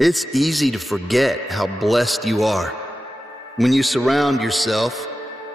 It's easy to forget how blessed you are when you surround yourself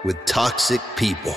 with toxic people.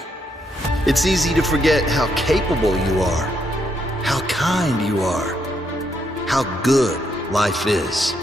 It's easy to forget how capable you are, how kind you are, how good life is.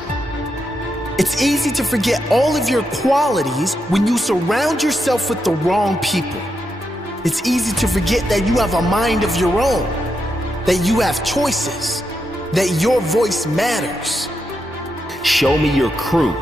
It's easy to forget all of your qualities when you surround yourself with the wrong people. It's easy to forget that you have a mind of your own, that you have choices, that your voice matters. Show me your crew,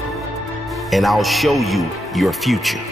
and I'll show you your future.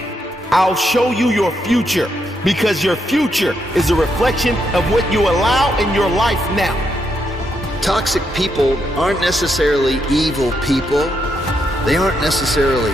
I'll show you your future because your future is a reflection of what you allow in your life now. Toxic people aren't necessarily evil people. They aren't necessarily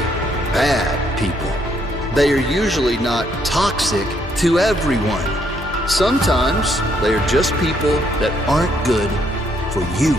bad people. They are usually not toxic to everyone. Sometimes they are just people that aren't good for you.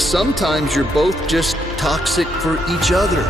Sometimes you're both just toxic for each other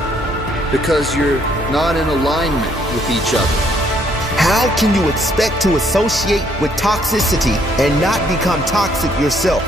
because you're not in alignment with each other. How can you expect to associate with toxicity and not become toxic yourself?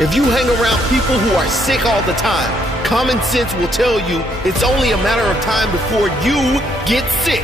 If you hang around people who are sick all the time, common sense will tell you it's only a matter of time before you get sick.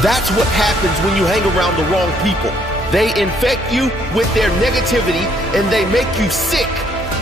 That's what happens when you hang around the wrong people. They infect you with their negativity and they make you sick.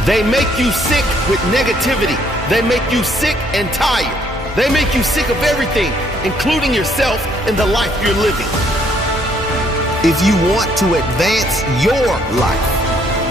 They make you sick with negativity. They make you sick and tired. They make you sick of everything, including yourself and the life you're living. If you want to advance your life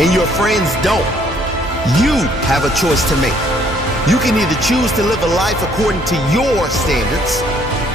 and your friends don't, you have a choice to make. You can either choose to live a life according to your standards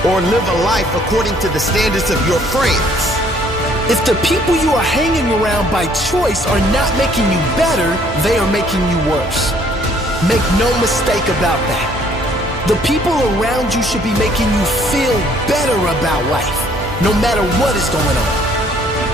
or live a life according to the standards of your friends. If the people you are hanging around by choice are not making you better, they are making you worse. Make no mistake about that. The people around you should be making you feel better about life, no matter what is going on.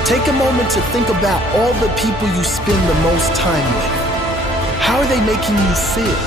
Take a moment to think about all the people you spend the most time with. How are they making you feel?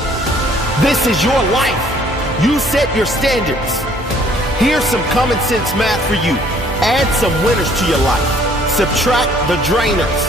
This is your life. You set your standards. Here's some common sense math for you. Add some winners to your life. Subtract the drainers.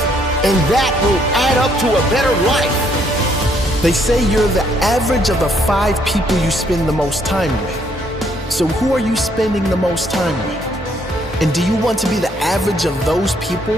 And that will add up to a better life. They say you're the average of the five people you spend the most time with. So who are you spending the most time with? And do you want to be the average of those people?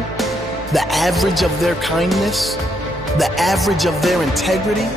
The average of their kindness? The average of their integrity?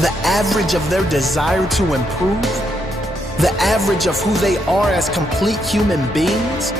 The average of their desire to improve? The average of who they are as complete human beings?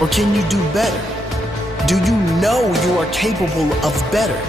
Or can you do better? Do you know you are capable of better?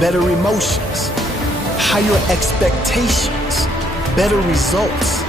Better emotions, higher expectations, better results?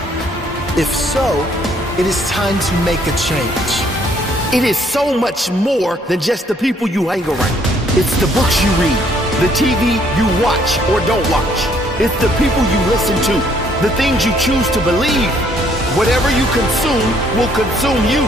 If so, it is time to make a change. It is so much more than just the people you hang around. It's the books you read, the TV you watch or don't watch. It's the people you listen to, the things you choose to believe. Whatever you consume will consume you.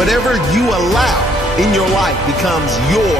Whatever you allow in your life becomes your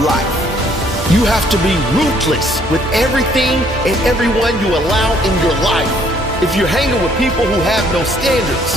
life. You have to be ruthless with everything and everyone you allow in your life. If you're hanging with people who have no standards,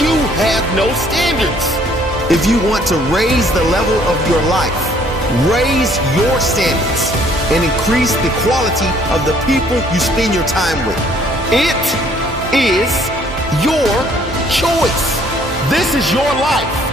you have no standards. If you want to raise the level of your life, raise your standards and increase the quality of the people you spend your time with. It is your choice. This is your life.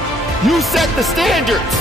You set the standards.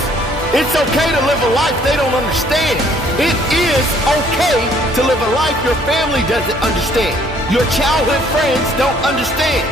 It's okay to live a life they don't understand. It is okay to live a life your family doesn't understand. Your childhood friends don't understand.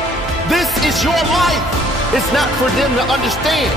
This is your life. It's not for them to understand.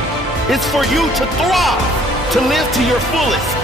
It's for you to thrive, to live to your fullest.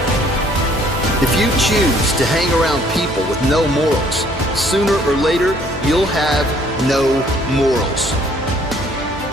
If you choose to hang around people with no morals, sooner or later you'll have no morals.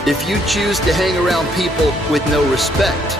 If you choose to hang around people with no respect,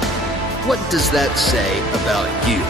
what does that say about you?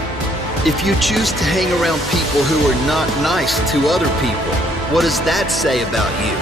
If you choose to hang around people who are not nice to other people, what does that say about you?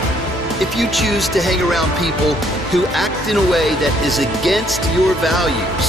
If you choose to hang around people who act in a way that is against your values,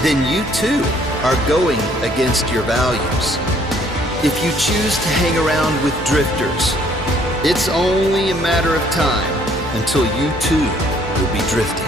then you too are going against your values. If you choose to hang around with drifters, it's only a matter of time until you too will be drifting.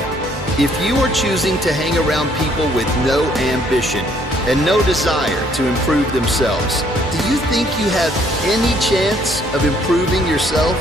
If you are choosing to hang around people with no ambition and no desire to improve themselves. Do you think you have any chance of improving yourself?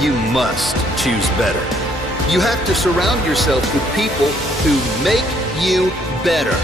You must choose better. You have to surround yourself with people who make you better.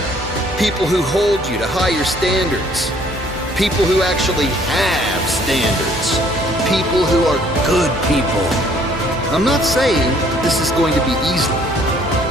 People who hold you to higher standards. People who actually have standards. People who are good people. I'm not saying this is going to be easy.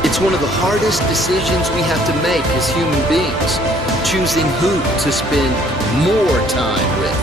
It's one of the hardest decisions we have to make as human beings, choosing who to spend more time with,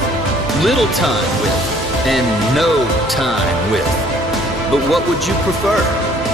little time with, and no time with. But what would you prefer?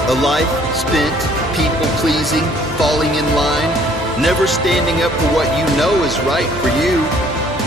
A life spent people pleasing, falling in line, never standing up for what you know is right for you,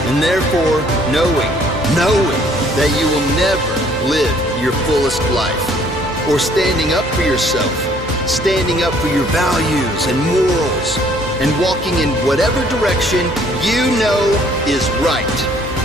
and therefore knowing, knowing that you will never live your fullest life, or standing up for yourself standing up for your values and morals, and walking in whatever direction you know is right,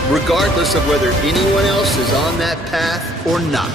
regardless of whether anyone else is on that path or not.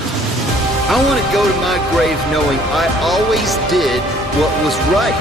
I want to go to my grave knowing I always did what was right,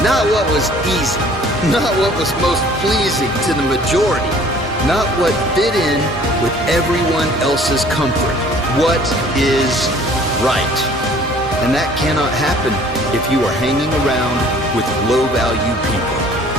not what was easy, not what was most pleasing to the majority, not what fit in with everyone else's comfort. What is right? And that cannot happen if you are hanging around with low value people.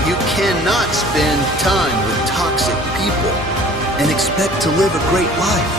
You cannot spend time with toxic people and expect to live a great life.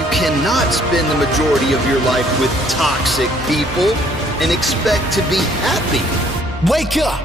You cannot spend the majority of your life with toxic people and expect to be happy. Wake up!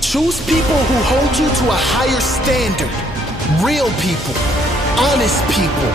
Choose people who hold you to a higher standard. Real people, honest people,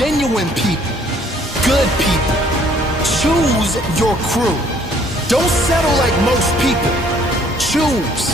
genuine people, good people. Choose your crew. Don't settle like most people. Choose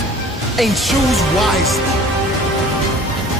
and choose wisely.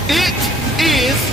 It is.